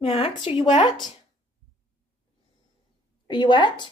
Max, are you wet? Are you wet?